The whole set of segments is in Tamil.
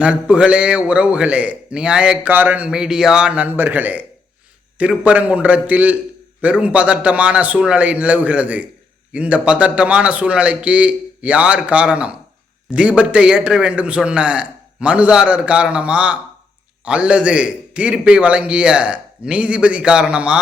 நட்புகளே உறவுகளே நியாயக்காரன் மீடியா நண்பர்களே திருப்பரங்குன்றத்தில் பெரும் பதட்டமான சூழ்நிலை நிலவுகிறது. இந்த பதட்டமான சூழ்நிலைக்கு யார் காரணம்? தீபத்தை ஏற்ற வேண்டும் சொன்ன மனுதாரர் காரணமா? அல்லது தீர்ப்பை வழங்கிய நீதிபதி காரணமா?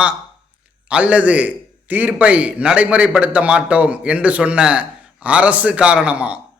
அல்லது தீர்ப்பை நடைமுறைப்படுத்த மாட்டோம் என்று சொன்ன அரசு காரணமா?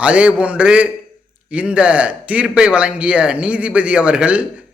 அதேபோன்று இந்த தீர்ப்பை வழங்கிய நீதிபதி அவர்கள்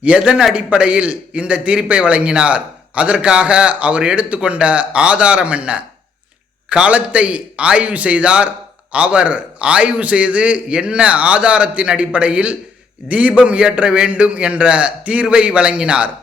எதன் அடிப்படையில் இந்த தீர்ப்பை வழங்கினார்? அதற்காக அவர் எடுத்துக்கொண்ட ஆதாரம் என்ன? களத்தை ஆய்வு செய்தார். அவர் ஆய்வு செய்து என்ன ஆதாரத்தின் அடிப்படையில் தீபம் இயற்ற வேண்டும் என்ற தீர்வை வழங்கினார்.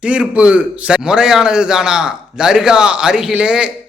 தீர்ப்பு ச- முறையானதுதானா? தர்கா அருகிலே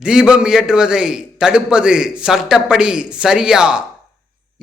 தீபம் இயற்றுவதை தடுப்பது சட்டப்படி சரியா?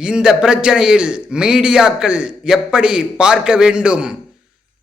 இந்த பிரச்சனையில் மீடியாக்கள் எப்படி பார்க்க வேண்டும்?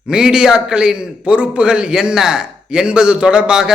மீடியாக்களின் பொறுப்புகள் என்ன என்பது தொடர்பாக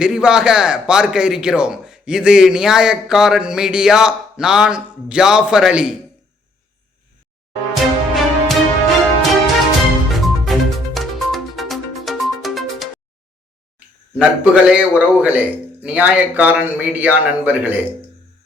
விரிவாக பார்க்க இருக்கிறோம். இது நியாயக்காரன் மீடியா நான் ஜாஃபர் அலி. நட்புகளே உறவுகளே நியாயக்காரன் மீடியா நண்பர்களே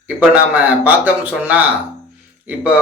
இப்போ நாம் பார்த்தோம் சொன்னால் இப்போ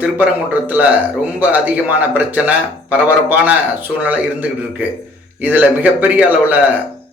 திருப்பரங்குன்றத்தில் ரொம்ப அதிகமான பிரச்சனை பரபரப்பான சூழ்நிலை இருந்துக்கிட்டு இருக்கு. இதில் மிகப்பெரிய அளவில்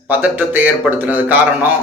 பதற்றத்தை ஏற்படுத்தினது காரணம்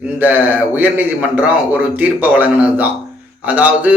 இந்த உயர்நீதிமன்றம் ஒரு தீர்ப்பை வழங்கினது தான் அதாவது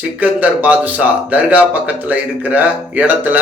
சிக்கந்தர் பாதுஷா தர்கா பக்கத்தில் இருக்கிற இடத்துல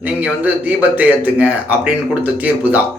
நீங்கள் வந்து தீபத்தை ஏற்றுங்க அப்படின்னு கொடுத்த தீர்ப்பு தான்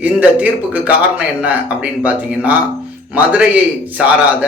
இந்த தீர்ப்புக்கு காரணம் என்ன அப்படின்னு பார்த்தீங்கன்னா மதுரையை சாராத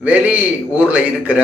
வெளி ஊரில் இருக்கிற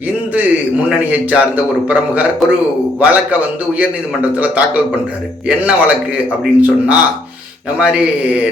இந்து முன்னணியை சார்ந்த ஒரு பிரமுகர் ஒரு வழக்கை வந்து உயர்நீதிமன்றத்தில் தாக்கல் பண்ணுறாரு என்ன வழக்கு அப்படின்னு சொன்னால் இந்த மாதிரி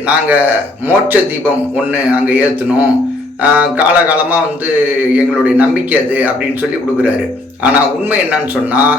நாங்கள் மோட்ச தீபம் ஒன்று அங்கே ஏற்றினோம் காலகாலமாக வந்து எங்களுடைய நம்பிக்கை அது அப்படின்னு சொல்லி கொடுக்குறாரு. ஆனால் உண்மை என்னன்னு சொன்னால்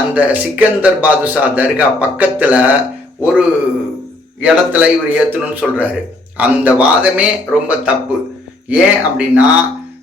அந்த சிக்கந்தர் பாதுஷா தர்கா பக்கத்தில் ஒரு இடத்துல இவர் ஏற்றணும்னு சொல்கிறாரு அந்த வாதமே ரொம்ப தப்பு. ஏன் அப்படின்னா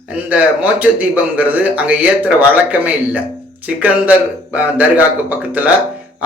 இந்த மோட்ச தீபம்ங்கிறது அங்கே ஏற்றுற வழக்கமே இல்லை. சிக்கந்தர் தர்காவுக்கு தர்காக்கு பக்கத்தில்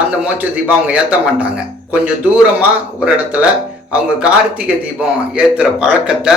அந்த மோட்ச தீபம் அவங்க ஏற்ற மாட்டாங்க. கொஞ்சம் தூரமாக ஒரு இடத்துல அவங்க கார்த்திகை தீபம் ஏற்றுற பழக்கத்தை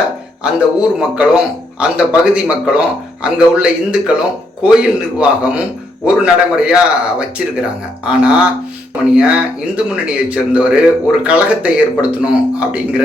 அந்த ஊர் மக்களும் அந்த பகுதி மக்களும் அங்கே உள்ள இந்துக்களும் கோயில் நிர்வாகமும் ஒரு நடைமுறையாக வச்சிருக்கிறாங்க. ஆனால் மணியை இந்து முன்னணியை சேர்ந்தவர் ஒரு கழகத்தை ஏற்படுத்தணும் அப்படிங்கிற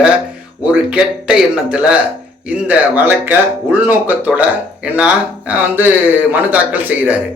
ஒரு கெட்ட எண்ணத்தில் இந்த வழக்கை உள்நோக்கத்தோட என்ன வந்து மனு தாக்கல் செய்கிறாரு.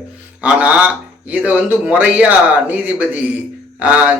ஆனால் இதை வந்து முறையாக நீதிபதி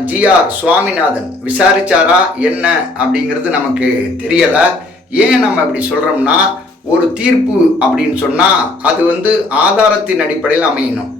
ஜிஆர் சுவாமிநாதன் விசாரிச்சாரா என்ன அப்படிங்கிறது நமக்கு தெரியலை. ஏன் நம்ம இப்படி சொல்கிறோம்னா ஒரு தீர்ப்பு அப்படின்னு சொன்னால் அது வந்து ஆதாரத்தின் அடிப்படையில் அமையணும்.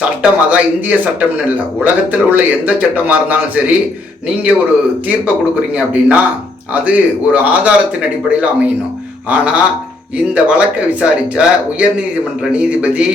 சட்டம் அதான் இந்திய சட்டம்னு இல்லை. உலகத்தில் உள்ள எந்த சட்டமாக இருந்தாலும் சரி நீங்கள் ஒரு தீர்ப்பை கொடுக்குறீங்க அப்படின்னா அது ஒரு ஆதாரத்தின் அடிப்படையில் அமையணும். ஆனால் இந்த வழக்கை விசாரித்த உயர்நீதிமன்ற நீதிபதி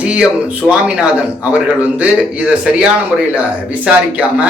ஜிஎம் சுவாமிநாதன் அவர்கள் வந்து இதை சரியான முறையில் விசாரிக்காம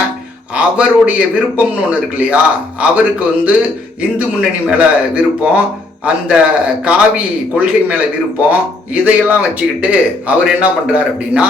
அவருடைய விருப்பம்னு ஒன்று இருக்கு இல்லையா அவருக்கு வந்து இந்து முன்னணி மேலே விருப்பம் அந்த காவி கொள்கை மேலே விருப்பம் இதையெல்லாம் வச்சுக்கிட்டு அவர் என்ன பண்ணுறாரு அப்படின்னா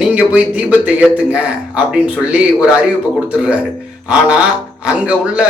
நீங்கள் போய் தீபத்தை ஏற்றுங்க அப்படின்னு சொல்லி ஒரு அறிவிப்பை கொடுத்துடுறாரு. ஆனால் அங்கே உள்ள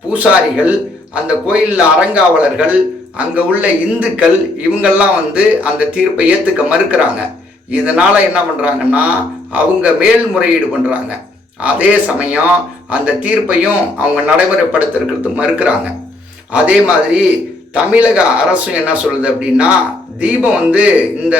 பூசாரிகள் அந்த கோயிலில் அறங்காவலர்கள் அங்கே உள்ள இந்துக்கள் இவங்கெல்லாம் வந்து அந்த தீர்ப்பை ஏற்றுக்க மறுக்கிறாங்க. இதனால் என்ன பண்ணுறாங்கன்னா அவங்க மேல்முறையீடு பண்ணுறாங்க அதே சமயம் அந்த தீர்ப்பையும் அவங்க நடைமுறைப்படுத்திருக்கிறது மறுக்கிறாங்க. அதே மாதிரி தமிழக அரசும் என்ன சொல்லுது அப்படின்னா தீபம் வந்து இந்த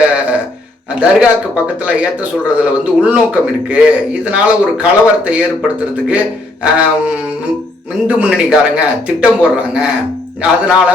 தர்காக்கு பக்கத்தில் ஏற்ற சொல்கிறதுல வந்து உள்நோக்கம் இருக்குது இதனால் ஒரு கலவரத்தை ஏற்படுத்துறதுக்கு இந்து முன்னணிக்காரங்க திட்டம் போடுறாங்க. அதனால்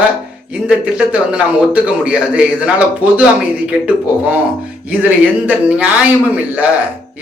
இந்த திட்டத்தை வந்து நாம் ஒத்துக்க முடியாது. இதனால் பொது அமைதி கெட்டு போகும். இதில் எந்த நியாயமும் இல்லை.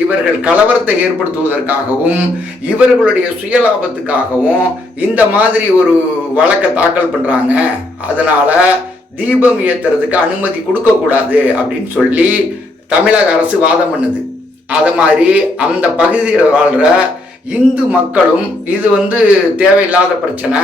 இவர்கள் கலவரத்தை ஏற்படுத்துவதற்காகவும் இவர்களுடைய சுயலாபத்துக்காகவும் இந்த மாதிரி ஒரு வழக்கை தாக்கல் பண்ணுறாங்க அதனால் தீபம் ஏற்றுறதுக்கு அனுமதி கொடுக்கக்கூடாது அப்படின்னு சொல்லி தமிழக அரசு வாதம் பண்ணுது. அது மாதிரி அந்த பகுதியில் வாழ்கிற இந்து மக்களும் இது வந்து தேவையில்லாத பிரச்சனை.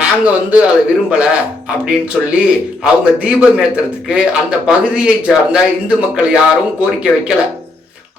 நாங்கள் வந்து அதை விரும்பலை அப்படின்னு சொல்லி அவங்க தீபம் ஏற்றுறதுக்கு அந்த பகுதியை சார்ந்த இந்து மக்கள் யாரும் கோரிக்கை வைக்கலை.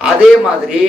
அதே மாதிரி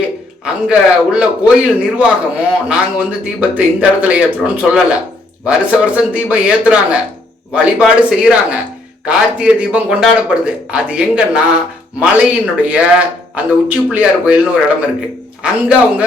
அங்கே உள்ள கோயில் நிர்வாகமும் நாங்கள் வந்து தீபத்தை இந்த இடத்துல ஏற்றுறோம்னு சொல்லலை. வருஷ வருஷம் தீபம் ஏற்றுறாங்க வழிபாடு செய்கிறாங்க கார்த்திகை தீபம் கொண்டாடப்படுது. அது எங்கன்னா மலையினுடைய அந்த உச்சி பிள்ளையார் கோயில்னு ஒரு இடம் இருக்குது அங்கே அவங்க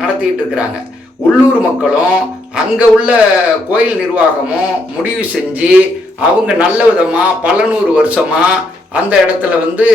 நடத்திக்கிட்டு இருக்கிறாங்க. உள்ளூர் மக்களும் அங்கே உள்ள கோயில் நிர்வாகமும் முடிவு செஞ்சு அவங்க நல்ல விதமாக பல நூறு வருஷமாக அந்த இடத்துல வந்து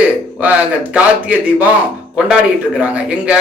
கார்த்திகை தீபம் கொண்டாடிக்கிட்டு இருக்கிறாங்க. எங்கே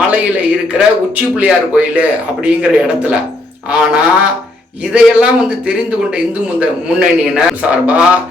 மலையில் இருக்கிற உச்சி பிள்ளையார் கோயில் அப்படிங்கிற இடத்துல. ஆனால் இதையெல்லாம் வந்து தெரிந்து கொண்ட இந்து முந்த முன்னணியினர் சார்பாக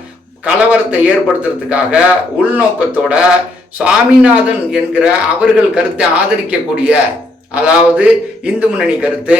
கலவரத்தை ஏற்படுத்துறதுக்காக உள்நோக்கத்தோட சுவாமிநாதன் என்கிற அவர்கள் கருத்தை ஆதரிக்கக்கூடிய அதாவது இந்து முன்னணி கருத்து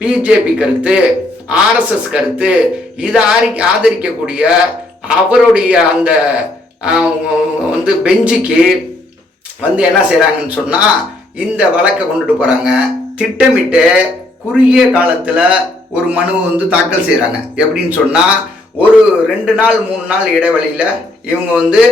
பிஜேபி கருத்து ஆர்எஸ்எஸ் கருத்து இதை ஆரி ஆதரிக்கக்கூடிய அவருடைய அந்த வந்து பெஞ்சுக்கு வந்து என்ன செய்கிறாங்கன்னு சொன்னால் இந்த வழக்கை கொண்டுட்டு போகிறாங்க திட்டமிட்டு குறுகிய காலத்தில் ஒரு மனுவை வந்து தாக்கல் செய்கிறாங்க எப்படின்னு சொன்னால் ஒரு ரெண்டு நாள் மூணு நாள் இடைவெளியில் இவங்க வந்து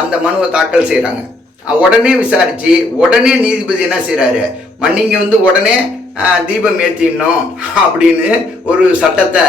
அந்த மனுவை தாக்கல் செய்கிறாங்க உடனே விசாரித்து உடனே நீதிபதி என்ன செய்கிறாரு மன்னிங்க வந்து உடனே தீபம் ஏற்றிடணும் அப்படின்னு ஒரு சட்டத்தை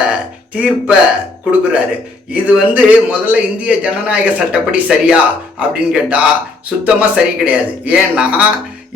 தீர்ப்பை கொடுக்குறாரு. இது வந்து முதல்ல இந்திய ஜனநாயக சட்டப்படி சரியா அப்படின்னு கேட்டால் சுத்தமாக சரி கிடையாது. ஏன்னா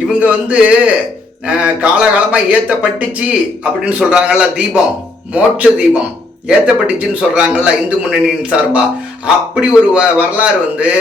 இவங்க வந்து காலகாலமாக ஏற்றப்பட்டுச்சு அப்படின்னு சொல்கிறாங்கல்ல தீபம் மோட்ச தீபம். ஏற்றப்பட்டுச்சுன்னு சொல்கிறாங்கல்ல இந்து முன்னணியின் சார்பாக அப்படி ஒரு வ வரலாறு வந்து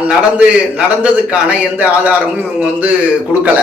நடந்து நடந்ததுக்கான எந்த ஆதாரமும் இவங்க வந்து கொடுக்கல.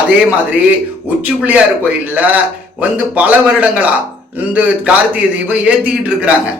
அதே மாதிரி உச்சி பிள்ளையார் கோயிலில் வந்து பல வருடங்களாக இந்த கார்த்திகை தீபம் ஏற்றிக்கிட்டு இருக்கிறாங்க.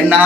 ஏன்னா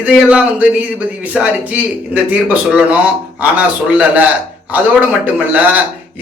இதையெல்லாம் வந்து நீதிபதி விசாரித்து இந்த தீர்ப்பை சொல்லணும். ஆனால் சொல்லலை. அதோடு மட்டுமல்ல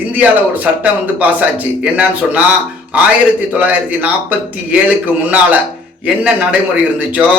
இந்தியாவில் ஒரு சட்டம் வந்து பாஸ் ஆச்சு. என்னன்னு சொன்னால் ஆயிரத்தி தொள்ளாயிரத்தி நாற்பத்தி ஏழுக்கு முன்னால் என்ன நடைமுறை இருந்துச்சோ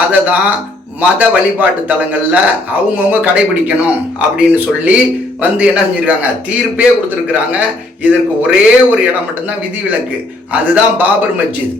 அதை தான் மத வழிபாட்டு தலங்களில் அவங்கவுங்க கடைபிடிக்கணும் அப்படின்னு சொல்லி வந்து என்ன செஞ்சுருக்காங்க? தீர்ப்பே கொடுத்துருக்குறாங்க. இதற்கு ஒரே ஒரு இடம் மட்டும்தான் விதிவிலக்கு. அதுதான் பாபர் மஸ்ஜித்.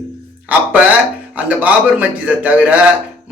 அப்போ அந்த பாபர் மஸ்ஜிதை தவிர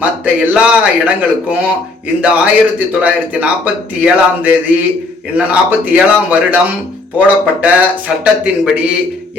மற்ற எல்லா இடங்களுக்கும் இந்த ஆயிரத்தி தொள்ளாயிரத்தி நாற்பத்தி ஏழாம் தேதி என்ன நாற்பத்தி ஏழாம் வருடம் போடப்பட்ட சட்டத்தின்படி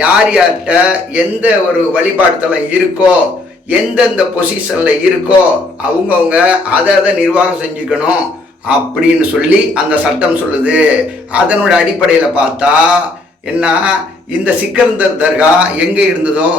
யார் யார்கிட்ட எந்த ஒரு வழிபாட்டுத்தலம் இருக்கோ எந்தெந்த பொசிஷனில் இருக்கோ அவங்கவுங்க அதை அதை நிர்வாகம் செஞ்சுக்கணும் அப்படின்னு சொல்லி அந்த சட்டம் சொல்லுது. அதனோட அடிப்படையில் பார்த்தா என்ன இந்த சிக்கந்தர் தர்கா எங்கே இருந்ததோ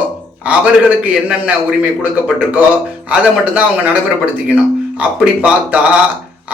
அவர்களுக்கு என்னென்ன உரிமை கொடுக்கப்பட்டிருக்கோ அதை மட்டும்தான் அவங்க நடைமுறைப்படுத்திக்கணும். அப்படி பார்த்தா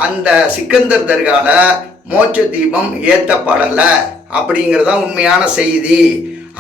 அந்த சிக்கந்தர் தர்காவில் மோட்ச தீபம் ஏற்றப்படலை அப்படிங்கிறது தான் உண்மையான செய்தி.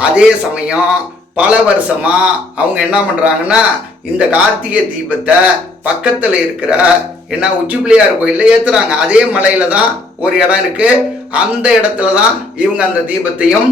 அதே சமயம் பல வருஷமாக அவங்க என்ன பண்ணுறாங்கன்னா இந்த கார்த்திகை தீபத்தை பக்கத்தில் இருக்கிற என்ன உச்சி பிள்ளையார் கோயிலில் ஏற்றுறாங்க அதே மலையில் தான் ஒரு இடம் இருக்குது அந்த இடத்துல தான் இவங்க அந்த தீபத்தையும்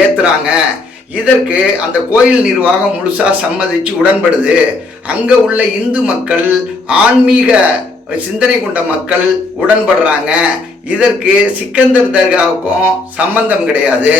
ஏற்றுறாங்க இதற்கு அந்த கோயில் நிர்வாகம் முழுசாக சம்மதித்து உடன்படுது. அங்கே உள்ள இந்து மக்கள் ஆன்மீக சிந்தனை கொண்ட மக்கள் உடன்படுறாங்க. இதற்கு சிக்கந்தர் தர்காவுக்கும் சம்பந்தம் கிடையாது.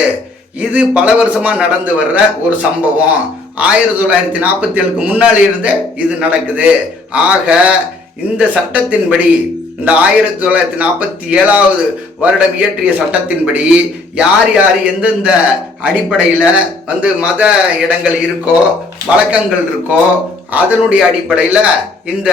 இது பல வருஷமாக நடந்து வர்ற ஒரு சம்பவம். ஆயிரத்தி தொள்ளாயிரத்தி நாற்பத்தி ஏழுக்கு முன்னாடி இருந்தே இது நடக்குது. ஆக இந்த சட்டத்தின்படி இந்த ஆயிரத்தி தொள்ளாயிரத்தி நாற்பத்தி ஏழாவது வருடம் இயற்றிய சட்டத்தின்படி யார் யார் எந்தெந்த அடிப்படையில் வந்து மத இடங்கள் இருக்கோ வழக்கங்கள் இருக்கோ அதனுடைய அடிப்படையில் இந்த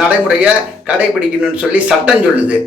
நடைமுறையை கடைபிடிக்கணும்னு சொல்லி சட்டம் சொல்லுது.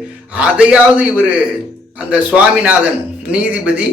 அதையாவது இவர் அந்த சுவாமிநாதன் நீதிபதி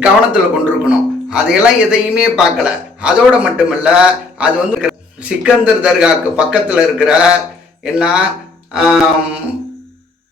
கவனத்தில் கொண்டிருக்கணும். அதையெல்லாம் எதையுமே பார்க்கல. அதோட மட்டுமல்ல அது வந்து சிக்கந்தர் தர்காக்கு பக்கத்தில் இருக்கிற என்ன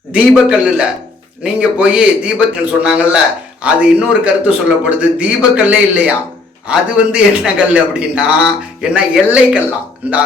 தீபக்கல்லில் நீங்கள் போய் தீபத்துன்னு சொன்னாங்கல்ல அது இன்னொரு கருத்து சொல்லப்படுது தீபக்கல்லே இல்லையா? அது வந்து என்ன கல் அப்படின்னா என்ன எல்லை கல்லாம் இந்த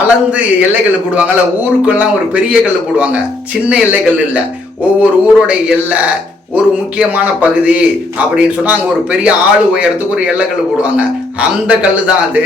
அளந்து எல்லைக்கல் போடுவாங்கல்ல ஊருக்கெல்லாம் ஒரு பெரிய கல் போடுவாங்க சின்ன எல்லைக்கல் இல்லை. ஒவ்வொரு ஊரோட எல்லை ஒரு முக்கியமான பகுதி அப்படின்னு சொன்னால் அங்கே ஒரு பெரிய ஆள் உயரத்துக்கு ஒரு எல்லைக்கல் போடுவாங்க. அந்த கல் தான் அது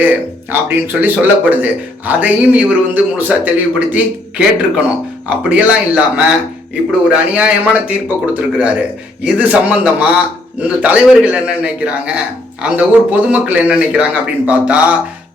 அப்படின்னு சொல்லி சொல்லப்படுது. அதையும் இவர் வந்து முழுசாக தெளிவுபடுத்தி கேட்டிருக்கணும். அப்படியெல்லாம் இல்லாமல் இப்படி ஒரு அநியாயமான தீர்ப்பை கொடுத்துருக்கிறாரு. இது சம்பந்தமாக இந்த தலைவர்கள் என்ன நினைக்கிறாங்க? அந்த ஊர் பொதுமக்கள் என்ன நினைக்கிறாங்க அப்படின்னு பார்த்தா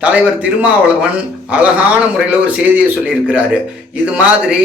தலைவர் திருமாவளவன் அழகான முறையில் ஒரு செய்தியை சொல்லியிருக்கிறாரு. இது மாதிரி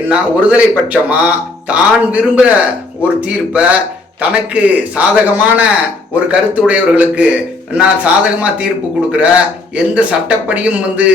என்ன ஒருதலை பட்சமாக தான் விரும்புகிற ஒரு தீர்ப்பை தனக்கு சாதகமான ஒரு கருத்து உடையவர்களுக்கு நான் சாதகமாக தீர்ப்பு கொடுக்குற எந்த சட்டப்படியும் வந்து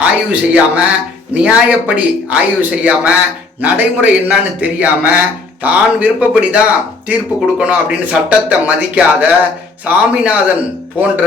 ஆய்வு செய்யாமல் நியாயப்படி ஆய்வு செய்யாமல் நடைமுறை என்னன்னு தெரியாமல் தான் விருப்பப்படி தான் தீர்ப்பு கொடுக்கணும் அப்படின்னு சட்டத்தை மதிக்காத சாமிநாதன் போன்ற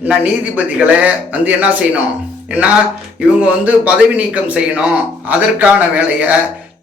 என்ன நீதிபதிகளை வந்து என்ன செய்யணும்? ஏன்னா இவங்க வந்து பதவி நீக்கம் செய்யணும் அதற்கான வேலையை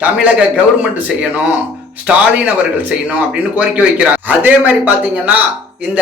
தமிழக கவர்மெண்ட் செய்யணும் ஸ்டாலின் அவர்கள் செய்யணும் அப்படின்னு கோரிக்கை வைக்கிறாங்க. அதே மாதிரி பார்த்தீங்கன்னா இந்த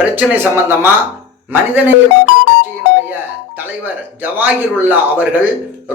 பிரச்சனை சம்பந்தமா மனிதநேய கட்சியினுடைய தலைவர் ஜவாஹிருல்லா அவர்கள்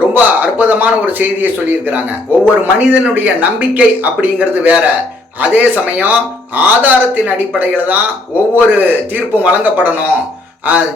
ரொம்ப அற்புதமான ஒரு செய்தியை சொல்லியிருக்கிறாங்க. ஒவ்வொரு மனிதனுடைய நம்பிக்கை அப்படிங்கிறது வேற. அதே சமயம் ஆதாரத்தின் அடிப்படையில் தான் ஒவ்வொரு தீர்ப்பும் வழங்கப்படணும்.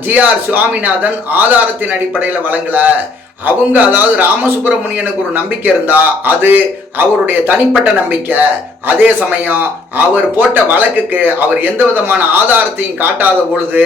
ஜிஆர் சுவாமிநாதன் ஆதாரத்தின் அடிப்படையில் வழங்கலை. அவங்க அதாவது ராமசுப்பிரமணியனுக்கு ஒரு நம்பிக்கை இருந்தா அது அவருடைய தனிப்பட்ட நம்பிக்கை. அதே சமயம் அவர் போட்ட வழக்குக்கு அவர் எந்த விதமான ஆதாரத்தையும் காட்டாத பொழுது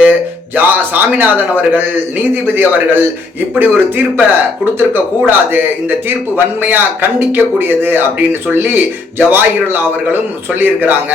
ஜா சாமிநாதன் அவர்கள் நீதிபதி அவர்கள் இப்படி ஒரு தீர்ப்பை கொடுத்துருக்க கூடாது இந்த தீர்ப்பு வன்மையா கண்டிக்கக்கூடியது அப்படின்னு சொல்லி ஜவாஹிருல்லா அவர்களும் சொல்லியிருக்கிறாங்க.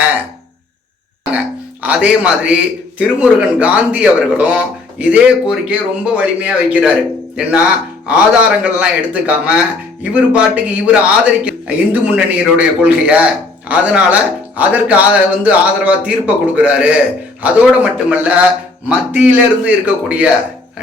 அதே மாதிரி திருமுருகன் காந்தி அவர்களும் இதே கோரிக்கையை ரொம்ப வலிமையாக வைக்கிறாரு. என்ன? ஆதாரங்கள்லாம் எடுத்துக்காம இவர் பாட்டுக்கு இவர் ஆதரிக்க இந்து முன்னணியருடைய கொள்கையை அதனால அதற்கு வந்து ஆதரவாக தீர்ப்பை கொடுக்குறாரு. அதோடு மட்டுமல்ல மத்தியிலிருந்து இருக்கக்கூடிய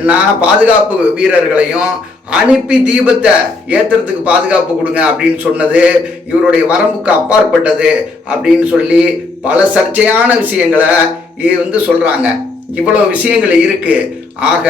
நான் பாதுகாப்பு வீரர்களையும் அனுப்பி தீபத்தை ஏற்றுறதுக்கு பாதுகாப்பு கொடுங்க அப்படின்னு சொன்னது இவருடைய வரம்புக்கு அப்பாற்பட்டது அப்படின்னு சொல்லி பல சர்ச்சையான விஷயங்களை இது வந்து சொல்கிறாங்க இவ்வளோ விஷயங்கள் இருக்குது ஆக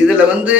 இதில் வந்து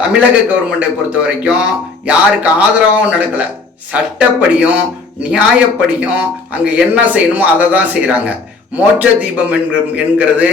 தமிழக கவர்மெண்ட்டை பொறுத்த வரைக்கும் யாருக்கு ஆதரவாகவும் நடக்கலை. சட்டப்படியும் நியாயப்படியும் அங்கே என்ன செய்யணுமோ அதை தான் செய்கிறாங்க மோட்ச தீபம் என்கிற என்கிறது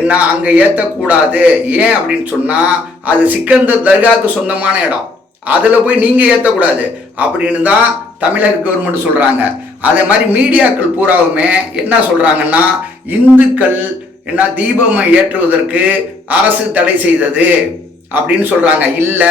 என்ன அங்கே ஏற்றக்கூடாது ஏன் அப்படின்னு சொன்னால் அது சிக்கந்தர் தர்காவுக்கு சொந்தமான இடம். அதில் போய் நீங்கள் ஏற்றக்கூடாது அப்படின்னு தான் தமிழக கவர்மெண்ட் சொல்கிறாங்க அதே மாதிரி மீடியாக்கள் பூராவுமே என்ன சொல்கிறாங்கன்னா இந்துக்கள் என்ன தீபம் ஏற்றுவதற்கு அரசு தடை செய்தது அப்படின்னு சொல்றாங்க. இல்ல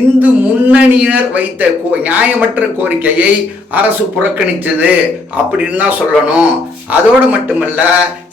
இந்து முன்னணியினர் வைத்த கோ நியாயமற்ற கோரிக்கையை அரசு புறக்கணித்தது அப்படின்னு தான் சொல்லணும். அதோடு மட்டுமல்ல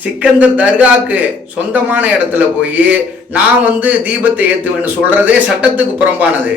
சிக்கந்தர் தர்காக்கு சொந்தமான இடத்துல போய் நான் வந்து தீபத்தை ஏற்றுவேன்னு சொல்கிறதே சட்டத்துக்கு புறம்பானது.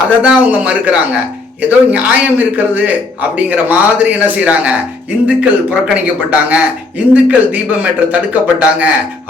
அதை தான் அவங்க மறுக்கிறாங்க. ஏதோ நியாயம் இருக்கிறது அப்படிங்கிற மாதிரி என்ன செய்கிறாங்க இந்துக்கள் புறக்கணிக்கப்பட்டாங்க. இந்துக்கள் தீபமேற்ற தடுக்கப்பட்டாங்க.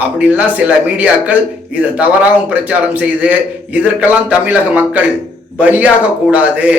அப்படின்லாம் சில மீடியாக்கள் இதை தவறாகவும் பிரச்சாரம் செய்து இதற்கெல்லாம் தமிழக மக்கள் பலியாக கூடாது.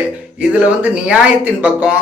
இதில் வந்து நியாயத்தின் பக்கம்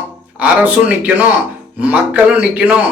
அரசும் நிற்கணும் மக்களும் நிற்கணும்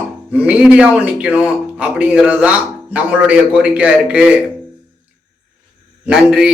மீடியாவும் நிற்கணும் அப்படிங்கிறது தான் நம்மளுடைய கோரிக்கையாக இருக்குது நன்றி.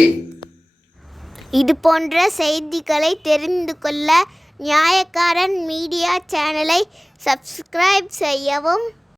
இது போன்ற செய்திகளை தெரிந்து கொள்ள நியாயக்காரன் மீடியா சேனலை சப்ஸ்கிரைப் செய்யவும்